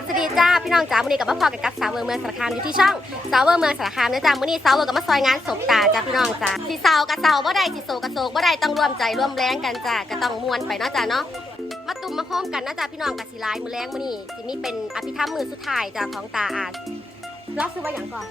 บสวัสดีจ้าพี่น้องจ้ามื้อนี้กับมาพอกันกับสาวเวอร์เมืองสารคามอยู่ที่ช่องสาวเวอร์เมืองสารคามนะจ้ามื้อนี้สาวเวอร์กับมาซอยงานศพตาจ้าพี่น้องจ้าสิเศร้ากับเศร้าบ่ได้สิโศกกับโศกบ่ได้ต้องร่วมใจร่วมแรงกันจ้าก็ต้องมวนไปเนาะจ้าเนาะมาตุ่มมาพร้อมกันนะจ้าพี่น้องกับสิลายมือแรงมือนี้สิมีเป็นอภิธรรมมือสุดท้ายจ้าของตาอาจรอซื้อว่าอย่างก่อน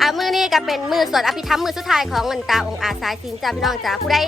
อะมือนี้ก็เป็นมือสวดอภิธรรมมือสุดท้ายของเงินตาองค์อาสายสินจ้าพี่น้องจ้าผู้ใด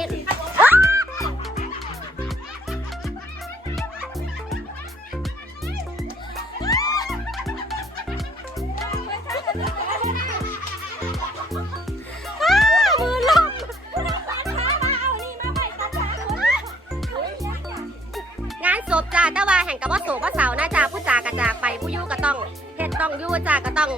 จ้าแต่ว่าแห่งกับว่าโศกว่าเสานะจ้าผู้จากระจากไปผู้ยู่ก็ต้องเฮ็ดต้องยู่จ้าก็ต้อง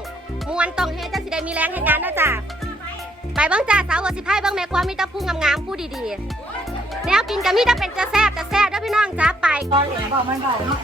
มวนต้องเฮ็ดจ้าสิได้มีแรงเฮ็ดงานนะจ้า ไปเบิ่งจ้าสาวหัวสิพายเบิ่งแม่ความมีแต่ผู้งามๆผู้ดีๆแนวกินก็มีแต่เป็นจะแซ่บจะแซ่บเด้อพี่น้องจ้าไปตอนเหรียญบอกมันเบาเนาะ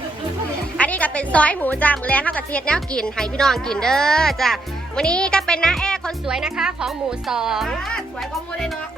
อันนี้ก็เป็นซอยหมูจ้ามือแรงเข้ากับเชียดแนวกินให้พี่น้องกินเด้อจ้าวันนี้ก็เป็นน้าแอ้คนสวยนะคะ ของหมูสองสวยก็มูเลยเนาะ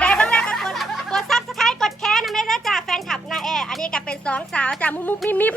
ได้บ้างแล้วก็กดกดซับสไครต์กดแชร์นะแม่นะจ้าแฟนคลับน้าแอ้อันนี้ก็เป็นสองสาวจ้ามุกมุกมิมมิม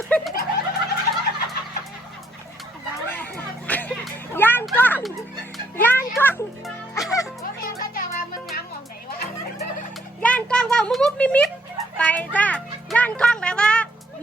ย่านกล้องย่านกล้องก็เพียง ว่ามุกมุกมิมมิมไปจ้าย่านกล้องแบบว่า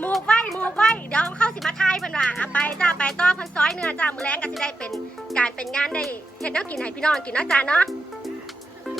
หมูกไว้หมูกไว้เดี๋ยวเข้าสิมาทายเพิ่นว่าอะไปจ้าไปต่อเพันซอยเนื้อจ้ามือแรงก็สิได้เป็นการเป็นงานได้เฮ็ดแนวกินให้พี่น้องกินเนาะจ้าเนาะ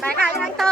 ไปค่ะยังต่อ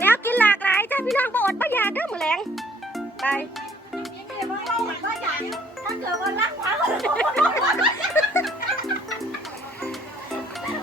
แนวกินหลากหลายจ้าพี่น้องบ่อดบ่อยากเด้อมือแรงไปถ้าเกิดว่ารักเขา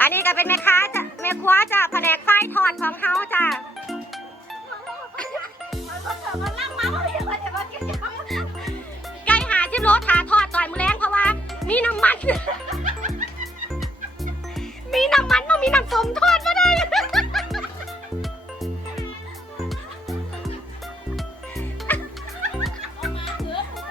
อันนี้ก็เป็นแม่ค้าจ้ะแม่ครัวจ้ะแผนกไฟทอดของเฮาจ้ะถ้าเกิดว่ารักมาเขาเรียกว่าจะมากินเขา ไก่หาชิมโรสถาทอดต่อยมือแรงเพราะว่า มีน้ำมัน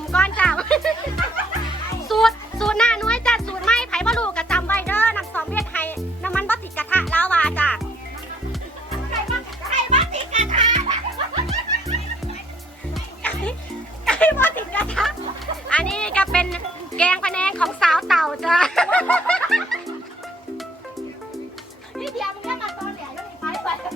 มก้อนจ้า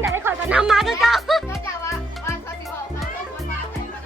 เงียบปันเดี๋ยวไอ้ขอยก็นำมาคือเก่าก็จะว่าวันเขาสิบอกเขาเป็นคนมาไหนมา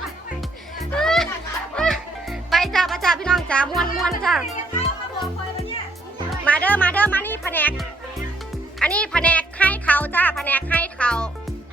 ไปจ้าประจ้าพี่น้องจ้ามวนมวนจ้ามาเด้อมาเด้อมานี่แผนก อันนี้แผนกให้เขาจ้าแผนกให้เขา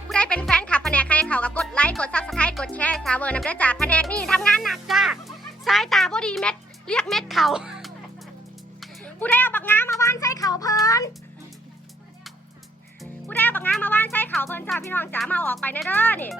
ผู้ใดเป็นแฟนคลับแผนกให้เขาก็กดไลค์กดซับสไครต์กดแชร์ซาวเวอร์นำเด้อจ้าแผนกนี่ทำงานหนักจ้าสายตาบอดีเม็ดเรียกเม็ดเขาผู้ใดเอาบักงามาว่านใส่เขาเพลิน ผู้ใดเอาบักงามมาว่านใส่เขาเพลินจ้าพี่น้องจ๋ามาออกไปเด้อนี่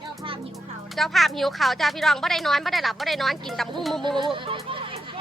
เจ้าภาพหิวเขาเจ้าภาพหิวเขาวจ้าพี่น้องบ่ได้นอนบ่ได้หลับบ่ได้นอนกินแต่มุมมุมมุมมุม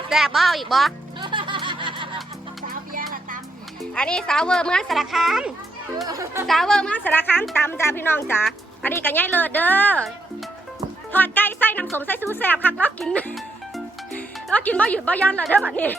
แซ่บบ่อาอีกบ่ สาวเบียร์ละตอันนี้สาวเวอร์เมืองสารคาม สาวเวอร์เมืองสารคามตำจ้าพี่น้องจ้าอันนี้ก็ง่ายเลิศเด้อทอดไก่ใส่น้ำสมใส่ซูแซ่บคักแล้วกิน แล้วกินบ่หยุดบ่ยันเลยเด้อบัดนี้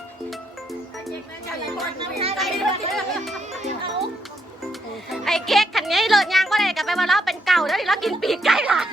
ไอ้เค้กขันง่ายเลิศย่างบ่ได้กลับไปว่าเราเป็นเก่าแล้วนี่เรากินปีกไก่หลาย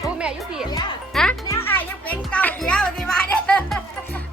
โอ้แม่อยุพี่ฮะแนวอายยังเป็นเก่าเดียวสิมาเด้อ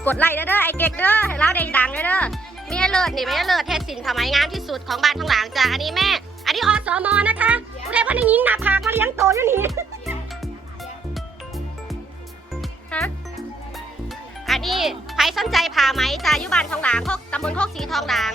กดไลค์เด้อเด้อไอ้เก๊กเด้อให้เราได้ดังเด้อเด้อมีไอ้เลิศนี่ไม่ไอ้เลิศเทศสินทำไมงามที่สุดของบ้านทั้งหลังจ้ะอันนี้แม่ อยู่บ้านทองหลางโคกตำบลโคกสีทองหลาง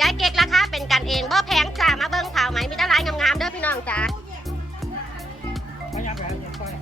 ยายเก๊กราคาเป็นกันเองบ่แพงจ้ามาเบิ้งผ้าไหมมีแต่ลายงามๆเด้อพี่น้องจ้า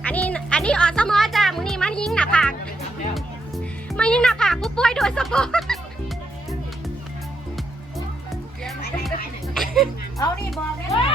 อันนี้อันนี้ออสมอจ้ามื้อนี้มันยิงหน้าผากมายิงหน้าผากผู้ป่วยโดยเฉพาะเอานี่บอกเลยว่า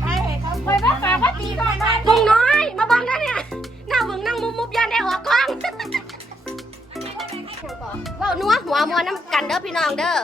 ไปให้เขาไปว่าฝากว่าตีก่อนบ้านบุงน้อย มาเบังได้เนี่ยหน้าเบิ่งนั่งมุมมุบยันได้ออกกล้อง เว่านัวหัวมวนน้ำกันเด้อพี่น้องเด้อ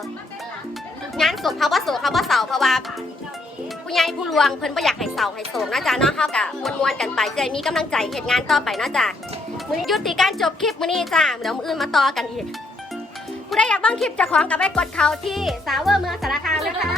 งานศพเขาบ่าโศกเขาบ่าเศร้าเพราะว่าผู้ใหญ่ผู้ลวงเพิ่นบ่อยากให้เศร้าให้โศกนะจ๊ะเนาะเฮากะมวนๆกันไปจมีกำลังใจเฮ็ดงานต่อไปเนาะจ้ะมื้อนี้ยุติการจบคลิปมื้อนี้จ้าเดี๋ยวมื้ออื่นมาต่อกันอีกผู้ใดอยากเบิ่งคลิปจ้าของก็ไปกดเขาที่สาวเวอร์เมืองสารคามนะคะ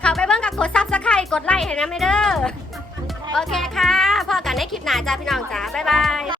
เขาไปเบิ่งกับกด Subscribe กดไลค์ให้นะแม่เด้อโอเคค่ะพอกันในคลิปหน้าจ้าพี่น้องจ้าบ๊ายบาย